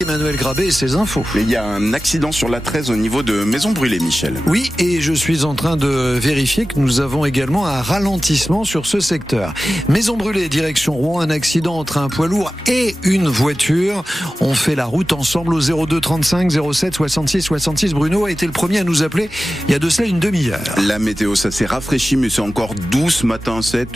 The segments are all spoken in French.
Emmanuel Grabé et ses infos. Il y a un accident sur la 13 au niveau de Maison Brûlée, Michel. Oui, et je suis en train de vérifier que nous avons également un ralentissement sur ce secteur. Maison Brûlée, direction Rouen, un accident entre un poids lourd et une voiture. On fait la route ensemble au 02 35 07 66 66. Bruno a été le premier à nous appeler il y a de cela une demi-heure. La météo, ça s'est rafraîchi, mais c'est encore doux ce matin, 7,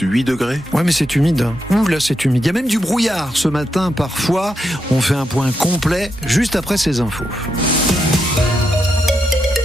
8 degrés. Ouais, mais c'est humide. hein. Ouh, là, c'est humide. Il y a même du brouillard ce matin, parfois. On fait un point complet juste après ces infos.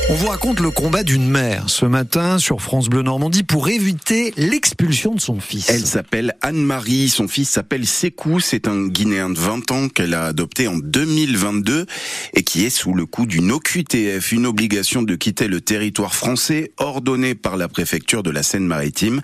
On vous raconte le combat d'une mère ce matin sur France Bleu Normandie pour éviter l'expulsion de son fils. Elle s'appelle Anne-Marie, son fils s'appelle Sekou, c'est un Guinéen de 20 ans qu'elle a adopté en 2022 et qui est sous le coup d'une OQTF, une obligation de quitter le territoire français ordonnée par la préfecture de la Seine-Maritime.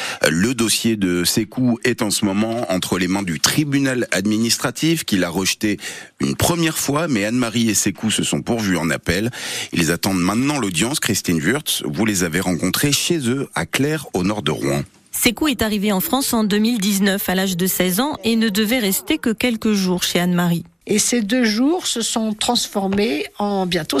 Le dossier de Sekou est en ce moment entre les mains du tribunal administratif qui l'a rejeté une première fois, mais Anne-Marie et Sekou se sont pourvus en appel. Ils attendent maintenant l'audience. Christine Wurtz, vous les avez rencontrés chez eux à Claire, au nord de Rouen. Sekou est arrivé en France en 2019 à l'âge de 16 ans et ne devait rester que quelques jours chez Anne-Marie. Et ces deux jours se sont transformés en bientôt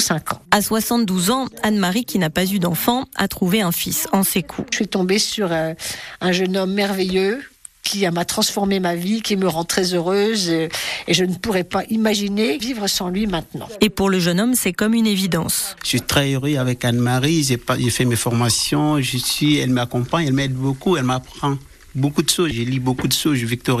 cinq ans. À 72 ans, Anne-Marie, qui n'a pas eu d'enfant, a trouvé un fils en Sekou. Je suis tombée sur euh, un jeune homme merveilleux qui m'a transformé ma vie, qui me rend très heureuse euh, et je ne pourrais pas imaginer vivre sans lui maintenant. Et pour le jeune homme, c'est comme une évidence. Je suis très heureux avec Anne-Marie. J'ai pas- j'ai fait mes formations. Je suis, elle m'accompagne, elle m'aide beaucoup, elle m'apprend beaucoup de choses. J'ai lu beaucoup de choses. Victor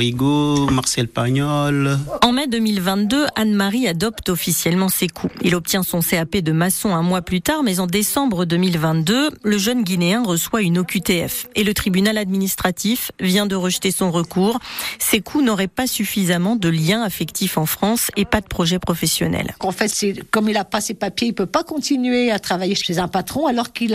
Hugo, Marcel Pagnol. En mai 2022, Anne-Marie adopte officiellement Sekou. Il obtient son CAP de maçon un mois plus tard, mais en décembre 2022, le jeune Guinéen reçoit une OQTF. Et le tribunal administratif vient de rejeter son recours. Sekou n'aurait pas suffisamment de liens affectifs en France et pas de projet professionnel. En fait, c'est comme il n'a pas ses papiers, il peut pas continuer à travailler chez un patron alors qu'il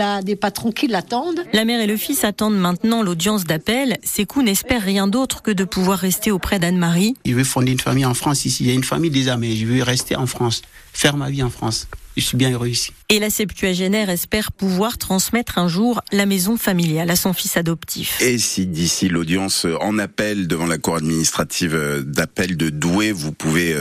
a des patrons qui l'attendent. La mère et le fils attendent maintenant l'audience d'appel. Sekou n'espère rien d'autre que de pouvoir rester auprès d'Anne-Marie. Je veux fonder une famille en France ici. Il y a une famille déjà, mais je veux rester en France, faire ma vie en France. Je suis bien heureux ici. Et la septuagénaire espère pouvoir transmettre un jour la maison familiale à son fils adoptif. Et si d'ici l'audience en appel devant la cour administrative d'appel de Douai, vous pouvez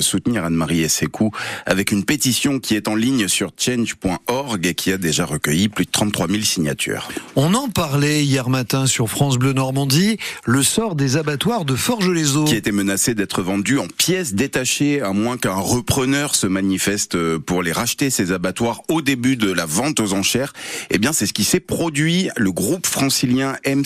soutenir Anne-Marie et Sekou avec une pétition qui est en ligne sur change.org et qui a déjà recueilli plus de 33 000 signatures. On en parlait hier matin sur France Bleu Normandie, le sort des abattoirs de Forges-les-Eaux. Qui était menacé d'être vendu en pièces détachées à moins qu'un repreneur se manifeste pour les racheter ces abattoirs au début de la vente aux enchères. Eh bien, c'est ce qui s'est produit. Le groupe francilien M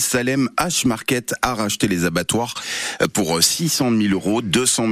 Salem H Market a racheté les abattoirs pour 600 000 euros, 200 000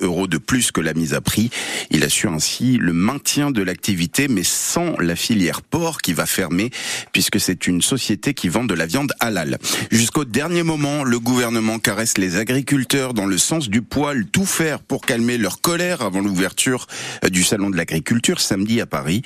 euros de plus que la mise à prix. Il assure ainsi le maintien de l'activité, mais sans la filière porc qui va fermer, puisque c'est une société qui vend de la viande halal. Jusqu'au dernier moment, le gouvernement caresse les agriculteurs dans le sens du poil, tout faire pour calmer leur colère avant l'ouverture du salon de l'agriculture samedi à Paris.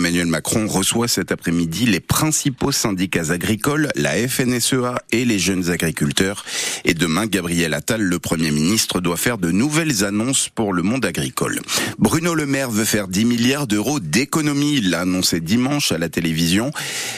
Emmanuel Macron reçoit cet après-midi les principaux syndicats agricoles, la FNSEA et les jeunes agriculteurs. Et demain, Gabriel Attal, le Premier ministre, doit faire de nouvelles annonces pour le monde agricole. Bruno Le Maire veut faire 10 milliards d'euros d'économies. Il l'a annoncé dimanche à la télévision.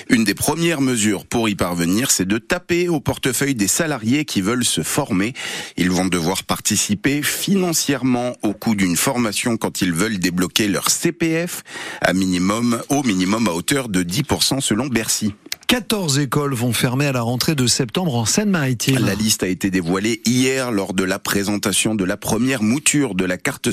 Une des premières mesures pour y parvenir, c'est de taper au portefeuille des salariés qui veulent se former. Ils vont devoir participer financièrement au coût d'une formation quand ils veulent débloquer leur CPF à minimum, au minimum à hauteur de 10% selon Bercy. 14 écoles vont fermer à la rentrée de septembre en Seine-Maritime. La liste a été dévoilée hier lors de la présentation de la première mouture de la carte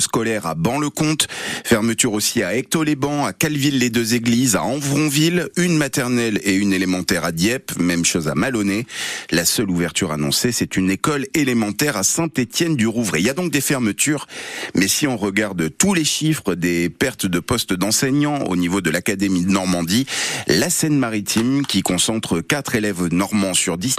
scolaire à Ban-le-Comte. Fermeture aussi à Ecto-les-Bains, à Calville-les-Deux-Églises, à Envronville, une maternelle et une élémentaire à Dieppe, même chose à Malonnet. La seule ouverture annoncée, c'est une école élémentaire à Saint-Étienne-du-Rouvray. Il y a donc des fermetures, mais si on regarde tous les chiffres des pertes de postes d'enseignants au niveau de l'Académie de Normandie, la Seine-Maritime, qui concentre 4 élèves normands sur 10,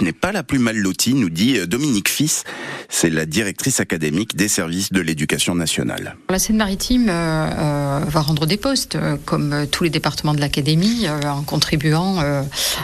n'est pas la plus mal lotie, nous dit Dominique Fils. C'est la directrice académique des services de l'éducation nationale. La Seine-Maritime euh, va rendre des postes, comme tous les départements de l'académie, en contribuant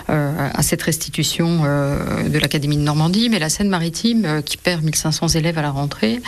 à cette restitution de l'académie de Normandie. Mais la Seine-Maritime, qui perd 1500 élèves à la rentrée,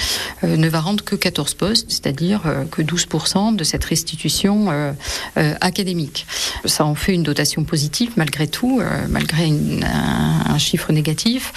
ne va rendre que 14 postes, c'est-à-dire que 12% de cette restitution académique. Ça en fait une dotation positive malgré tout, malgré un, chiffre négatif,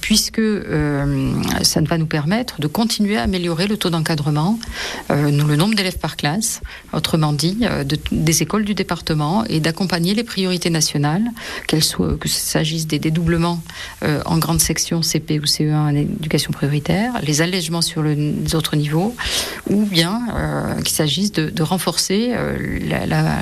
puisque ça va nous permettre de continuer à améliorer le taux d'encadrement, euh, le nombre d'élèves par classe, autrement dit, euh, des écoles du département, et d'accompagner les priorités nationales, qu'elles soient, que s'agisse des dédoublements euh, en grande section CP ou CE1 en éducation prioritaire, les allègements sur les autres niveaux, ou bien qu'il s'agisse de, renforcer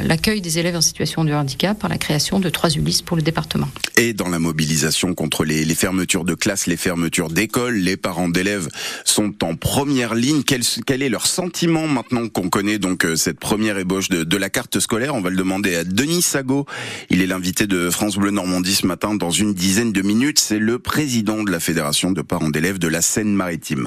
l'accueil des élèves en situation de handicap par la création de trois Pour le département. Et dans la mobilisation contre les, fermetures de classes, les fermetures d'écoles, les parents d'élèves sont en première ligne. Quel, quel est leur sentiment maintenant qu'on connaît donc euh, cette première ébauche de, de, la carte scolaire? On va le demander à Denis Sago. Il est l'invité de France Bleu Normandie ce matin dans une dizaine de minutes. C'est le président de la fédération de parents d'élèves de la Seine-Maritime.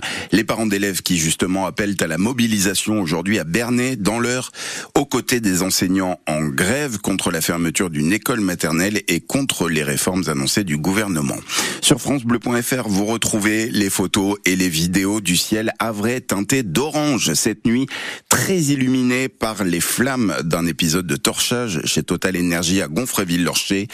Les parents d'élèves qui justement appellent à la mobilisation aujourd'hui à Bernay dans l'heure aux côtés des enseignants en grève contre la fermeture d'une école maternelle et contre les réformes annoncées du gouvernement. Sur francebleu.fr, vous retrouvez les photos et les vidéos du ciel vrai teinté d'orange cette nuit, très illuminé par les flammes d'un épisode de torchage chez Total Energy à Gonfreville-Lorcher,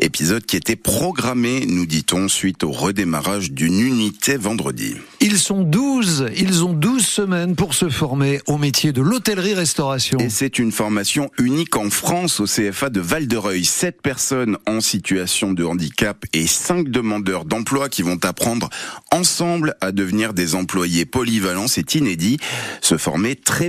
épisode qui était programmé, nous dit-on, suite au redémarrage d'une unité vendredi. Ils sont 12, ils ont 12 semaines pour se former au métier de l'hôtellerie-restauration. Et c'est une formation unique en France au CFA de Val-de-Reuil. 7 personnes en situation de handicap et 5 demandeurs d'emploi qui vont apprendre ensemble à devenir des employés polyvalents. C'est inédit. Se former très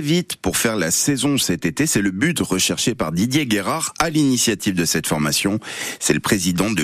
vite pour faire la saison cet été, c'est le but recherché par Didier Guérard à l'initiative de cette formation. C'est le président de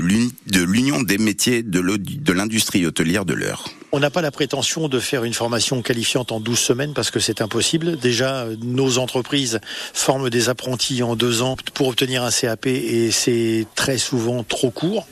l'Union des métiers de l'industrie hôtelière de l'heure. On n'a pas la prétention de faire une formation qualifiante en 12 semaines parce que c'est impossible. Déjà, nos entreprises forment des apprentis en deux ans pour obtenir un CAP et c'est très souvent trop court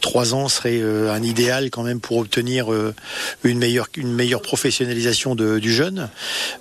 trois ans serait euh, un idéal quand même pour obtenir euh, une meilleure, professionnalisation du jeune.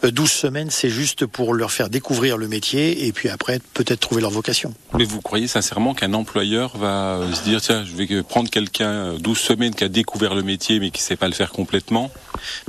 12 euh, semaines, c'est juste pour leur faire découvrir le métier et puis après peut-être trouver leur vocation. Mais vous croyez sincèrement qu'un employeur va se dire tiens, je vais prendre quelqu'un 12 semaines qui a découvert le métier mais qui ne sait pas le faire complètement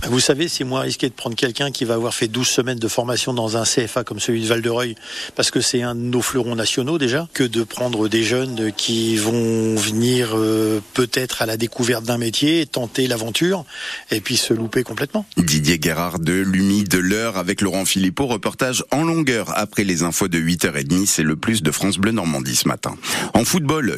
ben, Vous savez, c'est moins risqué de prendre quelqu'un qui va avoir fait 12 semaines de formation dans un CFA comme celui de Val-de-Reuil parce que c'est un de nos fleurons nationaux déjà que de prendre des jeunes qui vont venir euh, peut-être à la découverte d'un métier, tenter l'aventure et puis se louper complètement. Didier Guérard de l'UMI de l'heure avec Laurent Philippot, reportage en longueur après les infos de 8h30, c'est le plus de France Bleu Normandie ce matin. En football,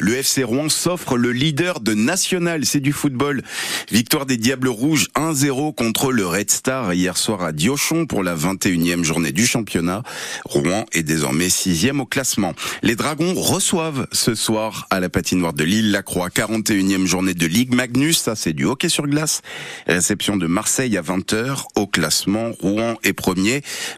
le FC Rouen s'offre le leader de National, c'est du football. Victoire des Diables Rouges 1-0 contre le Red Star hier soir à Diochon pour la 21e journée du championnat. Rouen est désormais sixième au classement. Les Dragons reçoivent ce soir à la patinoire de Lille la Croix 41e journée de Ligue Magnus, ça c'est du hockey sur glace. Réception de Marseille à 20h au classement. Rouen est premier.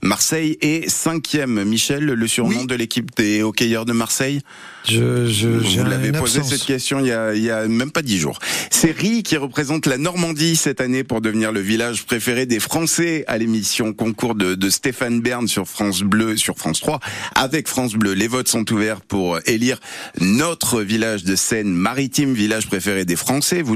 Marseille est cinquième. Michel, le surnom de l'équipe des hockeyeurs de Marseille je, je, Vous l'avez posé cette question il y, a, il y a même pas dix jours. C'est Rie qui représente la Normandie cette année pour devenir le village préféré des Français à l'émission concours de, de Stéphane Bern sur France Bleu, sur France 3, avec France Bleu. Les votes sont ouverts pour élire notre village de Seine-Maritime, village préféré des Français. Vous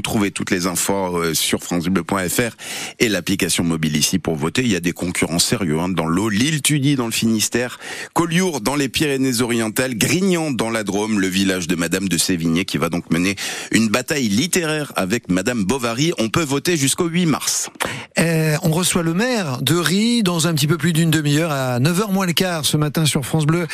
trouvez toutes les infos euh, sur francebleu.fr et l'application mobile ici pour voter. Il y a des concurrents sérieux hein, dans l'eau. Lille Tudy dans le Finistère, Collioure dans les Pyrénées-Orientales, Grignan dans la Drôme le village de Madame de Sévigné, qui va donc mener une bataille littéraire avec Madame Bovary. On peut voter jusqu'au 8 mars. Eh, on reçoit le maire de Rie dans un petit peu plus d'une demi-heure à 9h moins le quart ce matin sur France Bleu.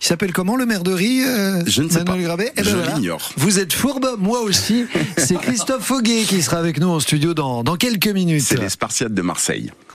Il s'appelle comment le maire de Rie euh, Je ne sais pas. Eh ben Je l'ignore. Vous êtes fourbe, moi aussi. C'est Christophe Foguet qui sera avec nous en studio dans, dans quelques minutes. C'est les Spartiates de Marseille.